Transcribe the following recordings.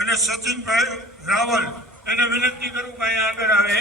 અને સચિનભાઈ રાવલ એને વિનંતી કરું કે અહીંયા આગળ આવે.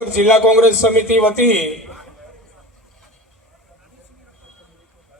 જિલ્લા કોંગ્રેસ સમિતિ વતી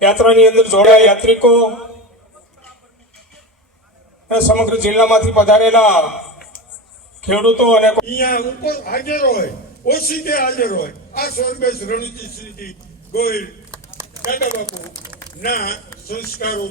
યાત્રાની અંદર જોડાયા યાત્રિકો અને સમગ્ર જિલ્લામાંથી પધારેલા ખેડૂતો અને અહીંયા ઉપર હાજર હોય ઓછી તે હાજર હોય. આ સ્વર્ગેશ રણજીતસિંહજી ગોહિલ દાદા બાપુ ના સંસ્કારો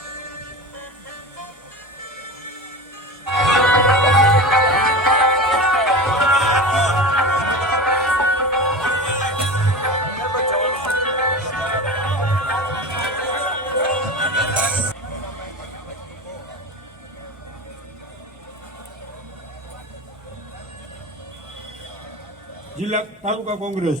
જિલ્લા તાલુકા કોંગ્રેસ.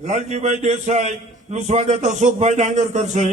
લાલજીભાઈ દેસાઈ નું સ્વાગત અશોકભાઈ ડાંગર કરશે.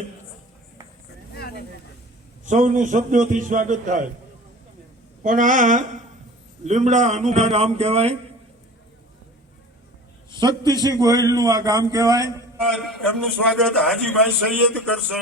સૌનું શબ્દોથી સ્વાગત થાય. પણ આ લીમડા અનુભા ગામ કહેવાય. શક્તિસિંહ ગોહિલનું આ ગામ કહેવાય. એમનું સ્વાગત હાજીભાઈ સૈયદ કરશે.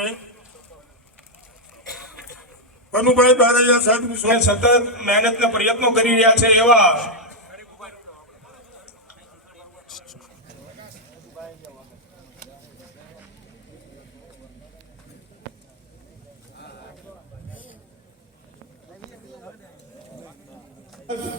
કનુભાઈ બારૈયા સાહેબ સતત સતત મહેનતના પ્રયત્નો કરી રહ્યા છે એવા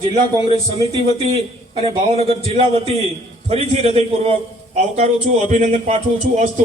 જિલ્લા કોંગ્રેસ સમિતિ વતી અને ભાવનગર જિલ્લા વતી ફરીથી હૃદયપૂર્વક આવકારું છું અભિનંદન પાઠવું છું અસ્તુ.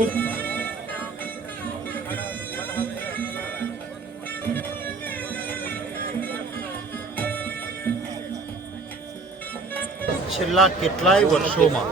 છેલ્લા કેટલાય વર્ષોમાં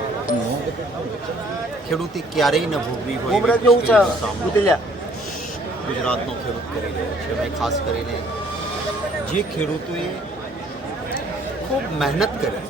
ખેડૂતે ક્યારેય ન ભોગવી હોય ગુજરાતનો ખેડૂત કરી રહ્યો છે. ખાસ કરીને જે ખેડૂતોએ ખૂબ મહેનત કરી.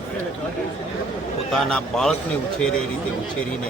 પોતાના બાળકને ઉછેરે એ રીતે ઉછેરીને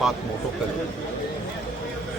પાક મોટો કર્યો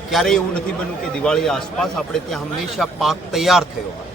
ક્યારેય એવું નથી બન્યું કે દિવાળી આસપાસ આપણે ત્યાં હંમેશા પાક તૈયાર થયો હોય.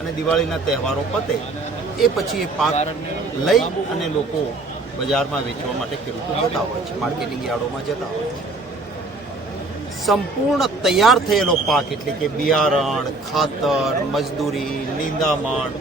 અને દિવાળીના તહેવારો પતે. એ પછી એ પાક લઈ અને લોકો બજારમાં વેચવા માટે ખેડૂતો જતા હોય છે, માર્કેટિંગ યાર્ડોમાં જતા હોય છે. સંપૂર્ણ તૈયાર થયેલો પાક એટલે કે બિયારણ, ખાતર, મજદૂરી નિંદામણ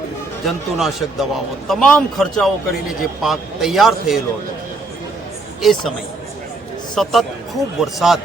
જંતુનાશક દવાઓ, તમામ ખર્ચાઓ કરીને જે પાક તૈયાર થયેલો હતો, એ સમય સતત ખૂબ વરસાદ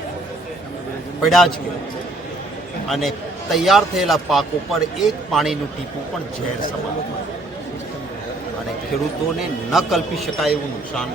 પડ્યા જ છે. અને તૈયાર થયેલા પાક ઉપર એક પાણીનું ટીપું પણ ઝેર સમાન અને ખેડૂતોને ન કલ્પી શકાય એવું નુકસાન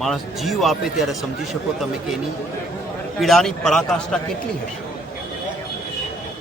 માણસ જીવ આપે ત્યારે સમજી શકો તમે કે એની પીડાની પરાકાષ્ઠા કેટલી હશે.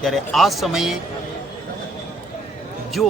ત્યારે આ સમયે જો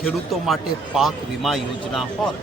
ખેડૂતો માટે પાક વીમા યોજના હોત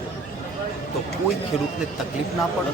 તો કોઈ ખેડૂતને તકલીફ ના પડે.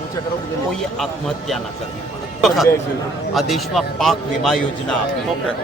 કોઈએ આત્મહત્યા ના કરવી પડે. આ દેશમાં પાક વીમા યોજના આપી.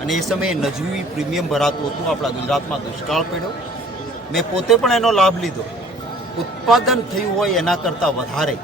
અને એ સમયે નજીવી પ્રીમિયમ ભરાતું હતું આપણા ગુજરાતમાં દુષ્કાળ પડ્યો. મેં પોતે પણ એનો લાભ લીધો. ઉત્પાદન થયું હોય એના કરતાં વધારે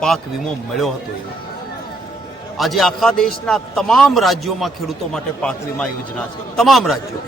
પાક વીમો મળ્યો હતો એવો. આજે આખા દેશના તમામ રાજ્યોમાં ખેડૂતો માટે પાક વીમા યોજના છે. તમામ રાજ્યો.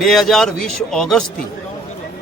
બે હજાર વીસ ઓગસ્ટથી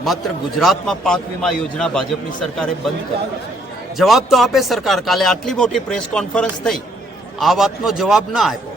માત્ર ગુજરાતમાં પાક વીમા યોજના ભાજપની સરકારે બંધ કરી. જવાબ તો આપે સરકાર. કાલે આટલી મોટી પ્રેસ કોન્ફરન્સ થઈ. આ વાતનો જવાબ ના આપ્યો.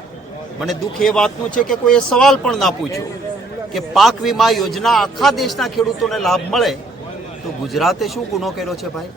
મને દુઃખ એ વાતનું છે કે કોઈએ સવાલ પણ ના પૂછ્યો કે પાક વીમા યોજના આખા દેશના ખેડૂતોને લાભ મળે તો ગુજરાતે શું ગુનો કર્યો છે ભાઈ?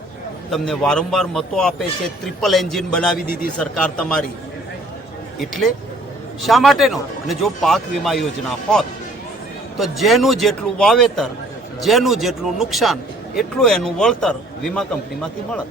તમને વારંવાર મતો આપે છે ટ્રિપલ એન્જિન બનાવી દીધી સરકાર તમારી. એટલે શા માટેનો અને જો પાક વીમા યોજના હોત તો જેનું જેટલું વાવેતર, જેનું જેટલું નુકસાન, એટલું એનું વળતર વીમા કંપનીમાંથી મળત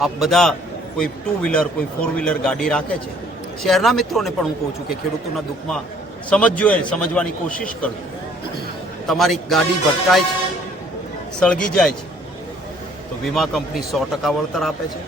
આપ બધા કોઈ ટુ વ્હીલર કોઈ ફોર વ્હીલર ગાડી રાખે છે. શહેરના મિત્રોને પણ હું કહું છું કે ખેડૂતોના દુઃખમાં સમજજો એ, સમજવાની કોશિશ કરજો. તમારી ગાડી ભટકાય છે, સળગી જાય છે, તો વીમા કંપની સો ટકા વળતર આપે છે.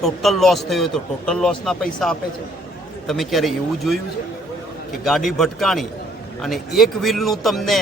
ટોટલ લોસ થયો હોય તો ટોટલ લોસના પૈસા આપે છે. તમે ક્યારે એવું જોયું છે કે ગાડી ભટકાણી અને એક વ્હીલનું તમને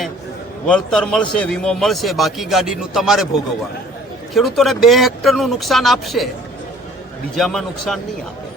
વળતર મળશે, વીમો મળશે, બાકી ગાડીનું તમારે ભોગવવાનું. ખેડૂતોને બે હેક્ટરનું નુકસાન આપશે, બીજામાં નુકસાન નહીં આપે.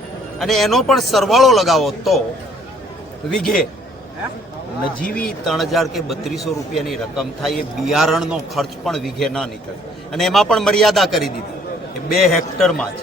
અને એનો પણ સરવાળો લગાવો તો વીઘે. નજીવી ત્રણ હજાર કે બત્રીસો રૂપિયાની રકમ થાય, એ બિયારણનો ખર્ચ પણ વીઘે ના નીકળે. અને એમાં પણ મર્યાદા કરી દીધી એ બે હેક્ટરમાં જ.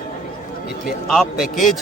એટલે આ પેકેજ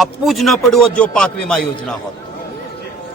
આપવું જ ન પડ્યું હોત જો પાક વીમા યોજના હોત.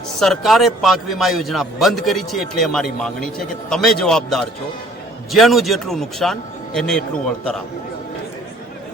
સરકારે પાક વીમા યોજના બંધ કરી છે એટલે અમારી માંગણી છે કે તમે જવાબદાર છો. જેનું જેટલું નુકસાન, એને એટલું વળતર આપો.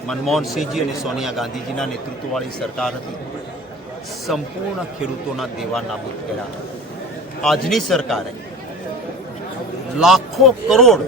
મનમોહનસિંહજી અને સોનિયા ગાંધીજીના નેતૃત્વવાળી સરકાર હતી. સંપૂર્ણ ખેડૂતોના દેવા નાબૂદ કર્યા. આજની સરકારે લાખો કરોડ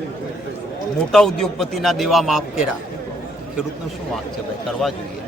મોટા ઉદ્યોગપતિના દેવા માફ કર્યા. ખેડૂતનો શું વાંક છે ભાઈ? કરવા જોઈએ.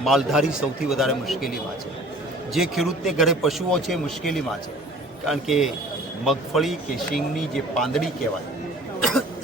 માલધારી સૌથી વધારે મુશ્કેલીમાં છે. જે ખેડૂતને ઘરે પશુઓ છે, મુશ્કેલીમાં છે. કારણ કે મગફળી કે શીંગની જે પાંદડી કહેવાય,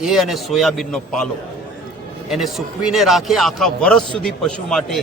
એ અને સોયાબીનનો પાલો, એને સૂકવીને રાખે આખા વર્ષ સુધી પશુ માટે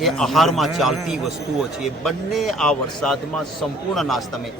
એ આહારમાં ચાલતી વસ્તુઓ છે. એ બંને આ વરસાદમાં સંપૂર્ણ નાશ તમે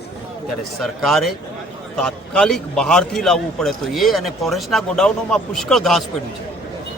ત્યારે સરકારે તાત્કાલિક બહારથી લાવવું પડે તો એ અને ફોરેસ્ટના ગોડાઉનોમાં પુષ્કળ ઘાસ પડ્યું છે.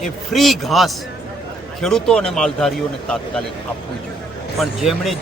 એ ફ્રી ઘાસ ખેડૂતો અને માલધારીઓને તાત્કાલિક આપવું જોઈએ. પણ જેમણે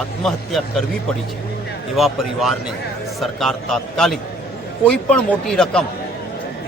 આત્મહત્યા કરવી પડી છે. એવા પરિવારને સરકાર તાત્કાલિક કોઈ પણ મોટી રકમ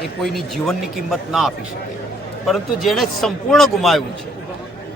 એ કોઈની જીવનની કિંમત ના આપી શકે. પરંતુ જેણે સંપૂર્ણ ગુમાવ્યું છે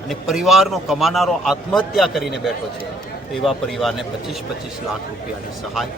અને પરિવારનો કમાનારો આત્મહત્યા કરીને બેઠો છે, એવા પરિવારને પચીસ પચીસ લાખ રૂપિયાની સહાય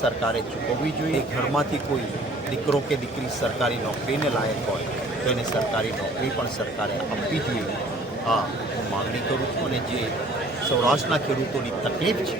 સરકારે ચૂકવવી જોઈએ. ઘરમાંથી કોઈ દીકરો કે દીકરી સરકારી નોકરીને લાયક હોય તો એને સરકારી નોકરી પણ સરકારે આપવી જોઈએ. આ હું માગણી કરું છું અને જે સૌરાષ્ટ્રના ખેડૂતોની તકલીફ છે.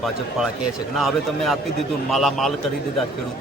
ભાજપવાળા કહે છે કે, ના, હવે તમે આપી દીધું, માલામાલ કરી દીધા ખેડૂત.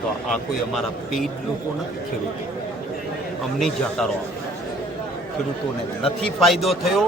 તો આ કોઈ અમારા પેઇડ લોકો નથી, ખેડૂતો. અમને જાકારો ખેડૂતોને નથી ફાયદો થયો.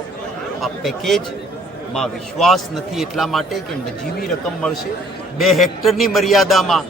આ પેકેજમાં વિશ્વાસ નથી એટલા માટે કે નજીવી રકમ મળશે. બે હેક્ટરની મર્યાદામાં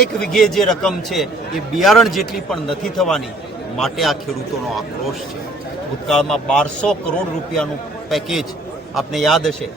એક વીઘે જે રકમ છે, એ બિયારણ જેટલી પણ નથી થવાની માટે આ ખેડૂતોનો આક્રોશ છે. ભૂતકાળમાં બારસો કરોડ રૂપિયાનું પેકેજ આપને યાદ હશે,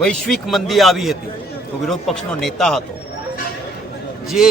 વૈશ્વિક મંદી આવી હતી. તો વિરોધ પક્ષનો નેતા હતો. જે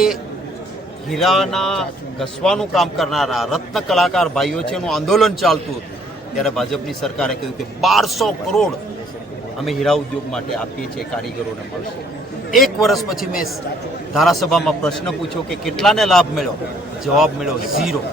હીરાના ઘસવાનું કામ કરનારા રત્ન કલાકાર ભાઈઓ છે, એનું આંદોલન ચાલતું હતું. ત્યારે ભાજપની સરકારે કહ્યું કે બારસો કરોડ અમે હીરા ઉદ્યોગ માટે આપીએ છીએ, કારીગરોને મળશે. એક વર્ષ પછી મેં ધારાસભામાં પ્રશ્ન પૂછ્યો કે કેટલાને લાભ મળ્યો? જવાબ મળ્યો ઝીરો.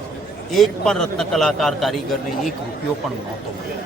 એક પણ રત્ન કલાકાર કારીગરને એક રૂપિયો પણ નહોતો મળ્યો.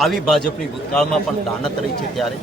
આવી ભાજપની ભૂતકાળમાં પણ દાનત રહી છે ત્યારે.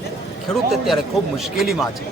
ખેડૂત અત્યારે ખૂબ મુશ્કેલીમાં છે.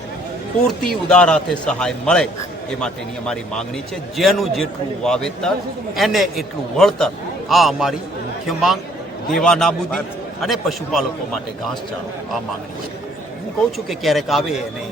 પૂરતી ઉદાર હાથે સહાય મળે એ માટેની અમારી માંગણી છે. જેનું જેટલું વાવેતર, એને એટલું વળતર. આ અમારી મુખ્ય માંગ. દેવા નાબૂદી અને પશુપાલકો માટે ઘાસચારો આ માંગણી છે. હું કહું છું કે ક્યારેક આવે અને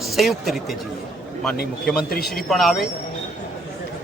સંયુક્ત રીતે જઈએ માનનીય મુખ્યમંત્રી શ્રી પણ આવે,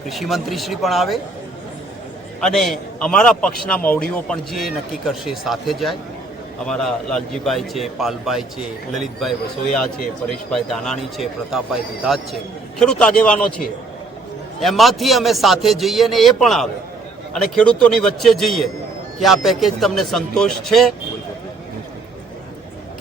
કૃષિ મંત્રી શ્રી પણ આવે અને અમારા પક્ષના મવડીઓ પણ જે નક્કી કરશે સાથે જાય. અમારા લાલજીભાઈ છે, પાલભાઈ છે, લલિતભાઈ વસોયા છે, પરેશભાઈ દાનાણી છે, પ્રતાપભાઈ દુધાત છે, ખેડૂત આગેવાનો છે. એમાંથી અમે સાથે જઈએ ને એ પણ આવે. અને ખેડૂતોની વચ્ચે જઈએ કે આ પેકેજ તમને સંતોષ છે.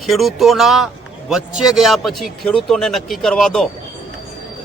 ખેડૂતોના વચ્ચે ગયા પછી ખેડૂતોને નક્કી કરવા દો.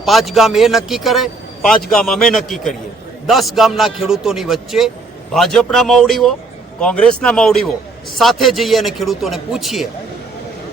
પાંચ ગામ એ નક્કી કરે, પાંચ ગામ અમે નક્કી કરીએ. દસ ગામના ખેડૂતોની વચ્ચે ભાજપના માવડીઓ, કોંગ્રેસના માવડીઓ સાથે જઈએ અને ખેડૂતોને પૂછીએ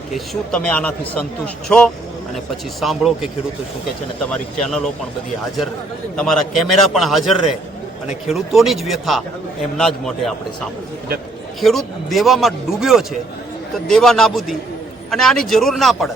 કે શું તમે આનાથી સંતુષ્ટ છો? અને પછી સાંભળો કે ખેડૂતો શું કહે છે અને તમારી ચેનલો પણ બધી હાજર રહે. તમારા કેમેરા પણ હાજર રહે અને ખેડૂતોની જ વ્યથા એમના જ મોઢે આપણે સાંભળીએ. ખેડૂત દેવામાં ડૂબ્યો છે તો દેવા નાબૂદી અને આની જરૂર ના પડે.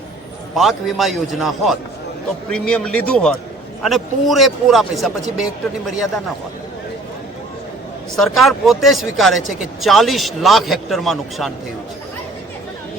પાક વીમા યોજના હોત તો પ્રીમિયમ લીધું હોત અને પૂરેપૂરા પૈસા. પછી બે હેક્ટરની મર્યાદા ન હોય. સરકાર પોતે સ્વીકારે છે કે ચાલીસ લાખ હેક્ટરમાં નુકસાન થયું છે.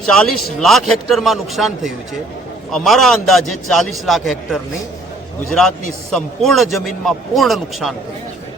ચાલીસ લાખ હેક્ટરમાં નુકસાન થયું છે. અમારા અંદાજે ચાલીસ લાખ હેક્ટરની ગુજરાતની સંપૂર્ણ જમીનમાં પૂર્ણ નુકસાન થયું છે.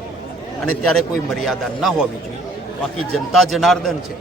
અને ત્યારે કોઈ મર્યાદા ન હોવી જોઈએ. બાકી જનતા જનાર્દન છે.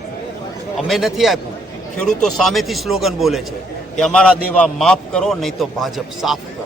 અમે નથી આપ્યું. ખેડૂતો સામેથી સ્લોગન બોલે છે કે અમારા દેવા માફ કરો, નહીં તો ભાજપ સાફ કરો.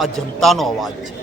આ જનતાનો અવાજ છે.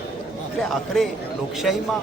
એટલે આખરે લોકશાહીમાં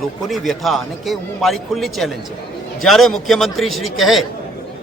લોકોની વ્યથા અને કે હું મારી ખુલ્લી ચેલેન્જ છે. જ્યારે મુખ્યમંત્રી શ્રી કહે,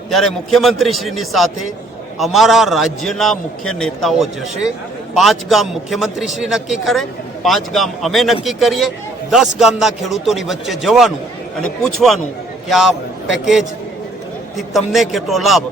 ત્યારે મુખ્યમંત્રી શ્રીની સાથે અમારા રાજ્યના મુખ્ય નેતાઓ જશે. પાંચ ગામ મુખ્યમંત્રી શ્રી નક્કી કરે, પાંચ ગામ અમે નક્કી કરીએ. દસ ગામના ખેડૂતોની વચ્ચે જવાનું અને પૂછવાનું કે આ પેકેજથી તમને કેટલો લાભ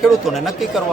ખેડૂતોને નક્કી કરવા